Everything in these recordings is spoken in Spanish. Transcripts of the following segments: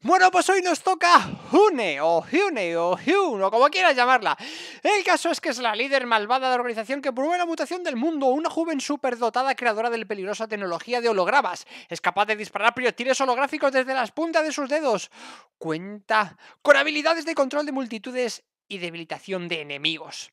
Bueno, pues hoy nos toca Hune, o Hune, o Hune, o como quieras llamarla. El caso es que es la líder malvada de la organización que promueve la mutación del mundo, una joven superdotada creadora de peligrosa tecnología de hologramas. Es capaz de disparar proyectiles holográficos desde las puntas de sus dedos. Cuenta con habilidades de control de multitudes y debilitación de enemigos.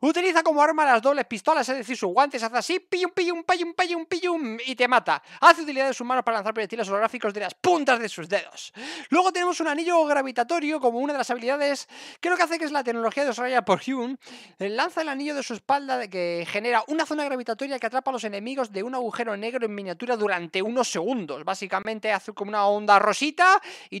Utiliza como arma las dobles pistolas, es decir, sus guantes hace así, pillum, pillum, pillum, pillum, pillum, y te mata. Hace utilidad de sus manos para lanzar proyectiles holográficos de las puntas de sus dedos. Luego tenemos un anillo gravitatorio como una de las habilidades que lo que hace que es la tecnología desarrollada por Hume. Lanza el anillo de su espalda que genera una zona gravitatoria que atrapa a los enemigos de un agujero negro en miniatura durante unos segundos. Básicamente hace como una onda rosita y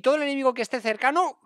todo el enemigo que esté cercano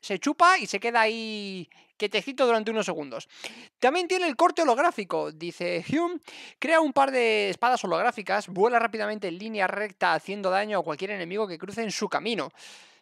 se chupa y se queda ahí quietecito durante unos segundos. También tiene el corte holográfico, dice Hume. Crea un par de espadas holográficas, vuela rápidamente en línea recta haciendo daño a cualquier enemigo que cruce en su camino.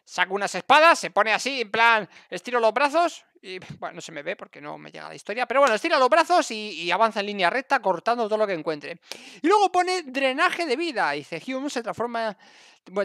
Saca unas espadas, se pone así, en plan, estiro los brazos y, bueno, no se me ve porque no me llega la historia, pero bueno, estira los brazos y, avanza en línea recta cortando todo lo que encuentre. Y luego pone drenaje de vida, dice Hume, se transforma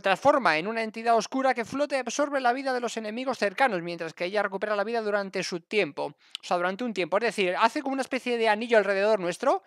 transforma en una entidad oscura que flota y absorbe la vida de los enemigos cercanos, mientras que ella recupera la vida durante su tiempo. O sea, durante un tiempo. Es decir, hace como una especie de anillo alrededor nuestro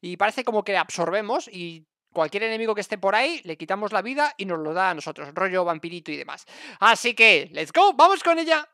y parece como que absorbemos y cualquier enemigo que esté por ahí, le quitamos la vida y nos lo da a nosotros, rollo vampirito y demás. Así que, let's go, vamos con ella.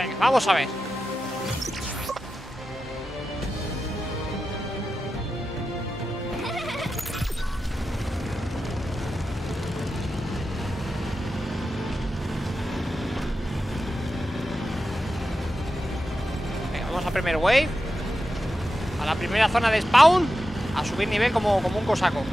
Venga, vamos a ver. Vamos a primer wave. A la primera zona de spawn. A subir nivel como, como un cosaco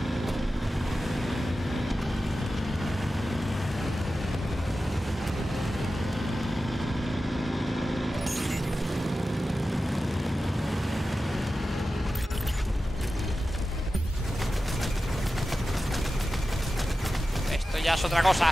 Esto ya es otra cosa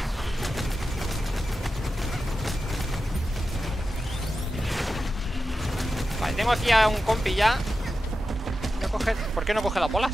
tengo aquí a un compi ya ¿Por qué no coge las bolas?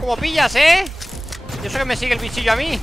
¿Cómo pillas, eh? Yo sé que me sigue el bichillo a mí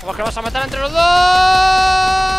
¿Cómo es que vas a matar entre los dos?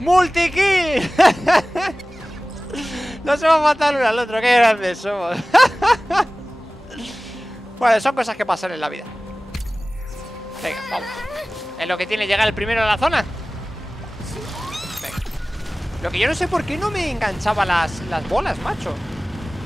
¡Multikill! no se va a matar uno al otro, qué grandes somos. Bueno, son cosas que pasan en la vida. Venga, vamos. Es lo que tiene llegar el primero a la zona Lo que yo no sé por qué no me enganchaba las, las bolas, macho.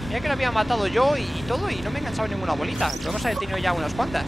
Mira que lo había matado yo y, todo Y no me enganchaba ninguna bolita. A haber tenido ya unas cuantas.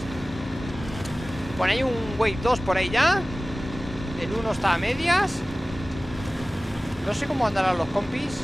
Bueno, hay un Wave 2 por ahí ya. El 1 está a medias No sé cómo andarán los compis.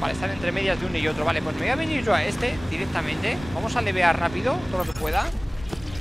Vale, están entre medias de uno y otro. Vale, pues me voy a venir yo a este directamente. Vamos a levear rápido, todo lo que pueda.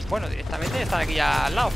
Bueno, directamente están aquí ya al lado.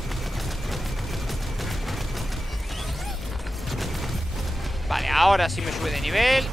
Vale, ahora sí me sube de nivel.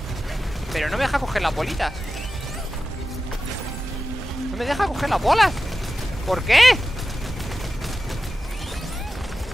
Pero no me deja coger las bolitas. No me deja coger las bolas. ¿Por qué?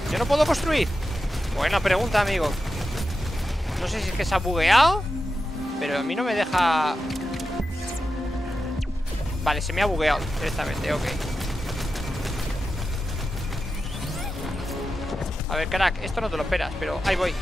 Yo no puedo construir. Buena pregunta, amigo No sé si es que se ha bugueado pero a mí no me deja... Vale, se me ha bugueado directamente, ok. A ver, crack, esto no te lo esperas Pero ahí voy.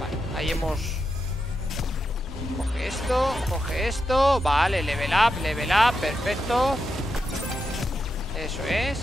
Vale, ahí hemos. Coge esto, coge esto. Vale, level up, level up, perfecto Eso es.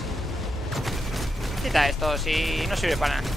Quita esto, si no sirve para nada.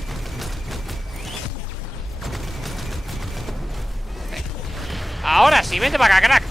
Ahora sí, vente para acá, crack.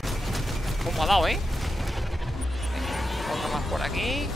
¿Cómo ha dado, eh? Otro más por aquí.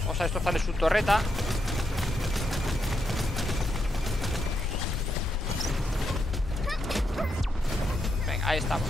Vamos a destrozarle su torreta. Venga, ahí estamos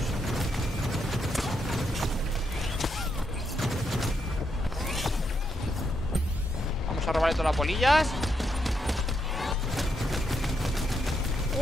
a robarle todas las bolillas.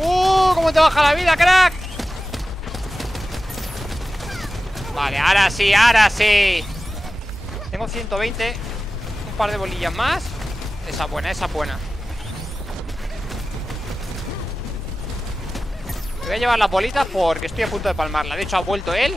¡Uh! ¿Cómo te baja la vida, crack? Vale, ahora sí, ahora sí. Tengo 120 Un par de bolillas más. Esa buena, esa buena. Me voy a llevar la bolita porque estoy a punto de palmarla. De hecho ha vuelto él.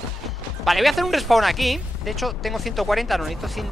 Vale, voy a hacer un respawn aquí. De hecho tengo 140, no necesito 100,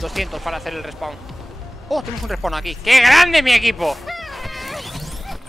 200 para hacer el respawn Oh, tenemos un respawn aquí. ¡Qué grande mi equipo!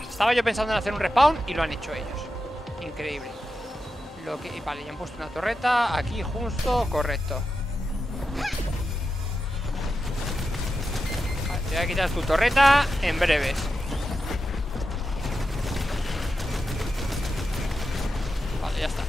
Estaba yo pensando en hacer un respawn y lo han hecho ellos. Increíble. Lo que, Vale, ya han puesto una torreta. Aquí justo, correcto. Vale, Te voy a quitar tu torreta en breves Vale, ya está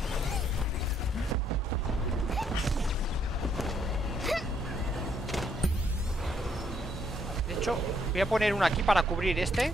De hecho, voy a poner una aquí para cubrir este.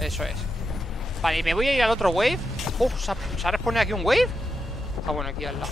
Eso es. Vale, y me voy a ir al otro wave Uf, ¿se ha, respondido aquí un wave? Ah, bueno, aquí al lado.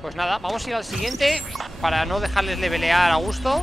Pues nada, vamos a ir al siguiente Para no dejarles levelear a gusto.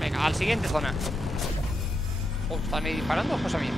Venga, al siguiente zona. Oh, ¿están ahí disparando? Cosa mía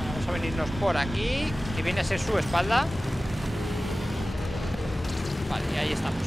Vamos venirnos por aquí Que viene a ser su espalda. Vale, y ahí estamos.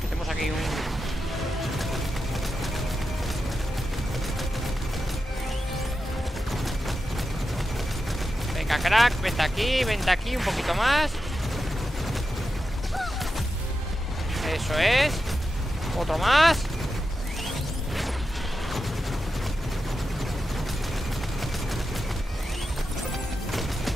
Tenemos aquí un Venga, crack, vente aquí, vente aquí un poquito más. Eso es. Otro más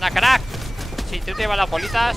Anda, crack Si tú te llevas las bolitas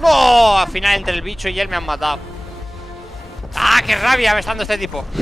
¡No! Al final entre el bicho y él me han matado ¡Ah, qué rabia me está dando este tipo!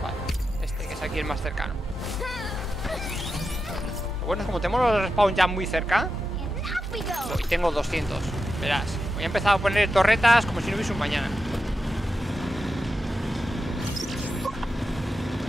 vale, este que es aquí el más cercano Lo bueno es como tenemos los respawn ya muy cerca Y tengo 200 Verás, voy a empezar a poner torretas como si no hubiese un mañana.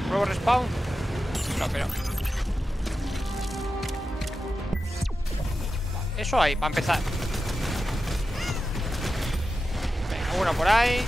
Nuevo respawn. No, pero Eso hay, para empezar. Venga, uno por ahí.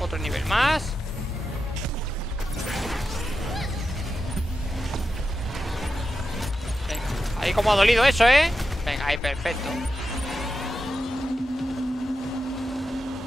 Otro nivel más ahí como ha dolido eso, ¿eh? Venga, ahí, perfecto.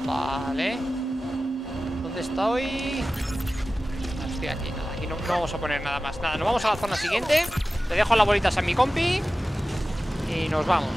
Vale. ¿Dónde estoy? aquí, nada, aquí no, vamos a poner nada más. Nada, nos vamos a la zona siguiente. Le dejo las bolitas a mi compi Y nos vamos.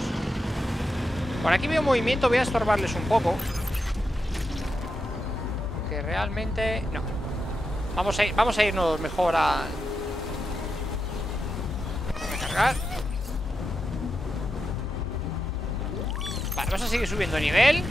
Por aquí veo movimiento, voy a estorbarles un poco. Que realmente... No. Vamos a, ir, vamos a irnos mejor a... cargar Vale, vamos a seguir subiendo nivel.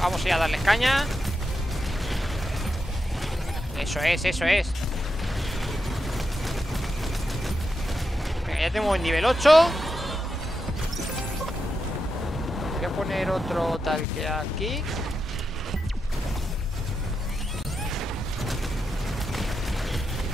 Vamos a ir a darles caña. Eso es, eso es. Venga, ya tengo el nivel 8 poner otro tal que aquí.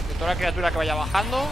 De toda la criatura que vaya bajando.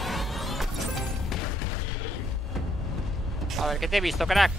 A ver, ¿qué te he visto, crack?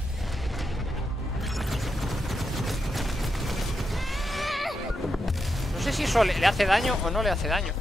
No sé si eso le, hace daño o no le hace daño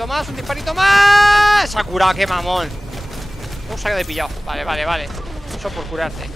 disparito más, un disparito más. Se ha curado, qué mamón. Un saco de pillado, vale, vale, vale. Eso por curarte.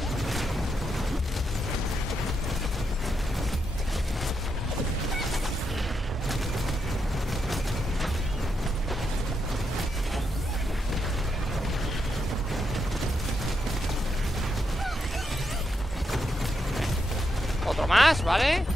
Otro más, ¿vale?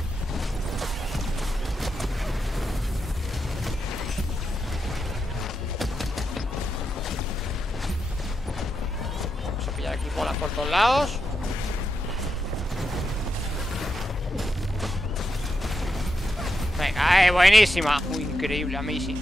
Eh, buenísima. Uy, increíble, amazing.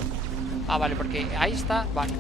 Ah, vale, porque ahí está, vale.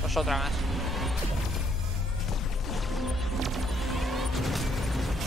Pues otra más.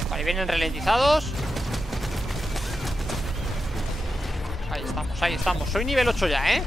Vale, vienen ralentizados. Ahí estamos, ahí estamos. Soy nivel 8 ya, ¿eh?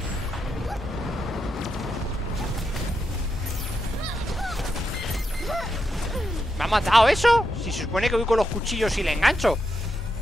¿Me ha matado eso? Si se supone que voy con los cuchillos y le engancho.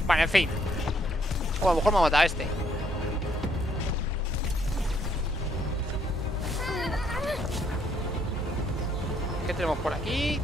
Vale, en fin A lo mejor me ha matado este. ¿Qué tenemos por aquí?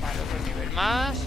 Vale, otro nivel más.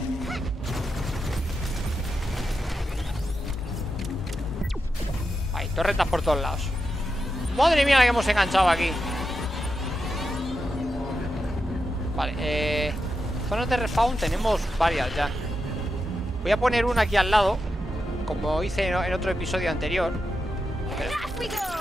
Hay torretas por todos lados Madre mía la que hemos enganchado aquí. Vale, eh... Zonas de respawn tenemos varias ya. Voy a poner una aquí al lado Como hice en otro episodio anterior.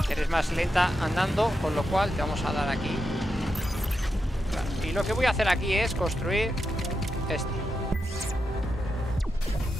Eres más lenta andando Con lo cual te vamos a dar aquí. Y lo que voy a hacer aquí es construir Este.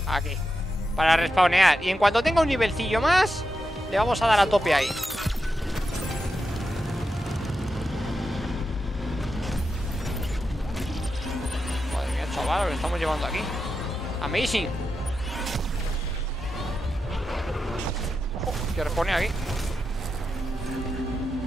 Aquí. Para respawnear. Y en cuanto tenga un nivelcillo más Le vamos a dar a tope ahí chaval, lo estamos llevando aquí. Amazing. Ojo, que repone aquí.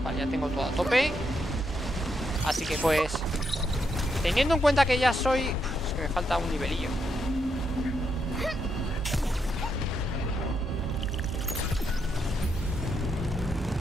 Vale, ya tengo todo a tope. Así que pues Teniendo en cuenta que ya soy Es que me falta un nivelillo.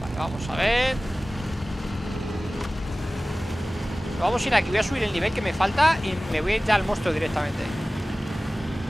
Vale, vamos a ver Vamos a ir aquí, voy a subir el nivel que me falta Y me voy a ir ya al monstruo directamente.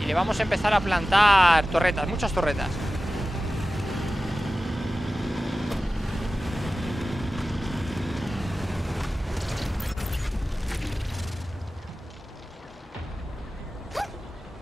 Y le vamos a empezar a plantar Torretas, muchas torretas.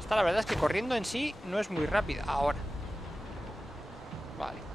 Esta la verdad es que corriendo en sí No es muy rápida, ahora. Vale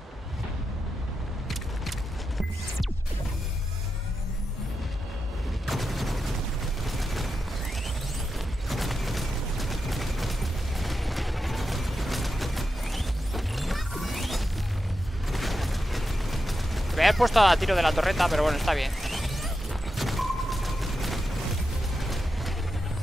He puesto a tiro de la torreta, pero bueno, está bien.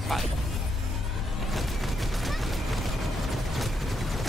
Vale.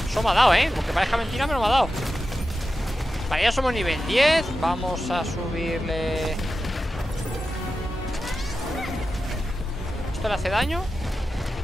Eso me ha dado, ¿eh? Porque parezca mentira, me ha dado. Vale, ya somos nivel 10 Vamos a subirle. ¿Esto le hace daño?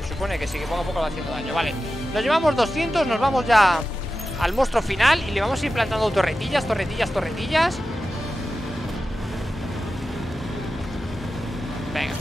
Supone que sí, que poco a poco le haciendo daño. Vale, nos llevamos 200 Nos vamos ya al monstruo final Y le vamos a ir plantando torretillas, torretillas, torretillas Venga.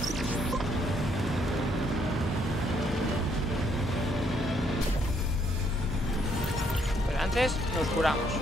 Pero antes nos curamos.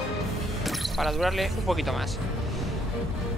Para durarle un poquito más.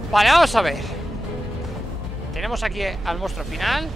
Vale, vamos a ver. Tenemos aquí al monstruo final.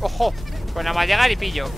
¡Ojo! Pues nada más llegar y pillo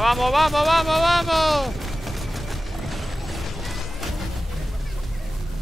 Vamos, vamos, vamos, vamos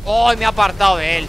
¡Oh! Me ha apartado de él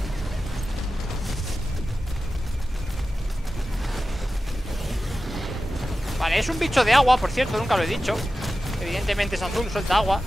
Vale, es un bicho de agua, por cierto, nunca lo he dicho Evidentemente es suelta agua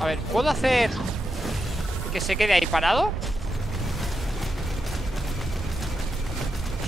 A ver, ¿puedo hacer que se quede ahí parado?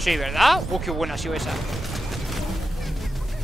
Sí, ¿verdad? Uh, qué buena ha sido esa.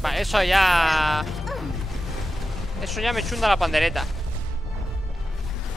Vale, eso ya... Eso ya me chunda la pandereta.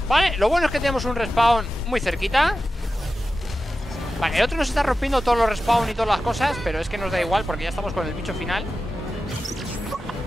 Vale, lo bueno es que tenemos un respawn muy cerquita. Vale, el otro nos está rompiendo todos los respawn y todas las cosas Pero es que nos da igual porque ya estamos con el bicho final.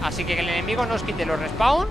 Así que el enemigo nos quite los respawn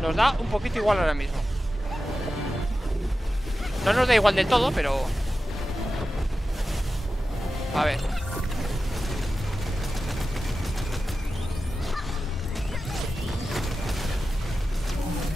Nos da un poquito igual ahora mismo. No nos da igual del todo, pero... A ver.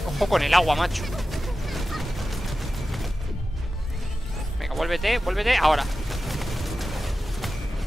Ojo con el agua, macho. Venga, vuélvete, vuélvete Ahora.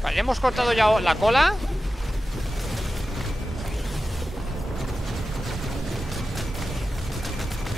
Vale, hemos cortado ya la cola.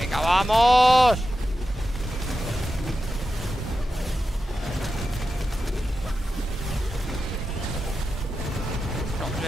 Venga, vamos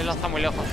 No, lanza muy lejos.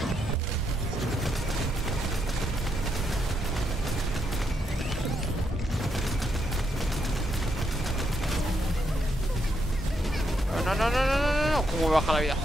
No, no, no, no, no, no, no. Cómo me baja la vida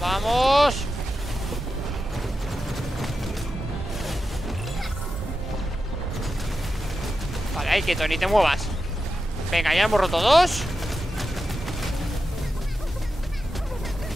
Vamos Vale, ahí quieto, ni te muevas. Venga, ya hemos roto dos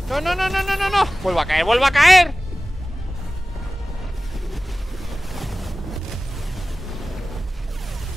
No, no, no, no, no, no, no. Vuelvo a caer, vuelvo a caer.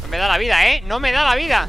No me da la vida, ¿eh? No me da la vida.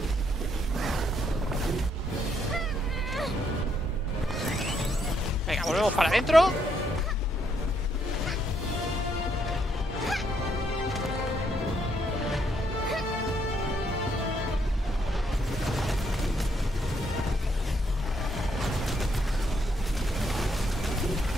Venga, volvemos para adentro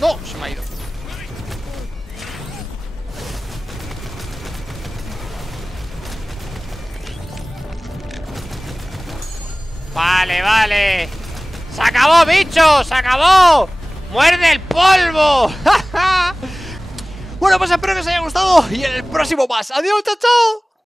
No, se me ha ido Vale, vale ¡Se acabó, bicho! ¡Se acabó! ¡Muerde el polvo! bueno, pues espero que os haya gustado Y en el próximo más ¡Adiós, chao, chao!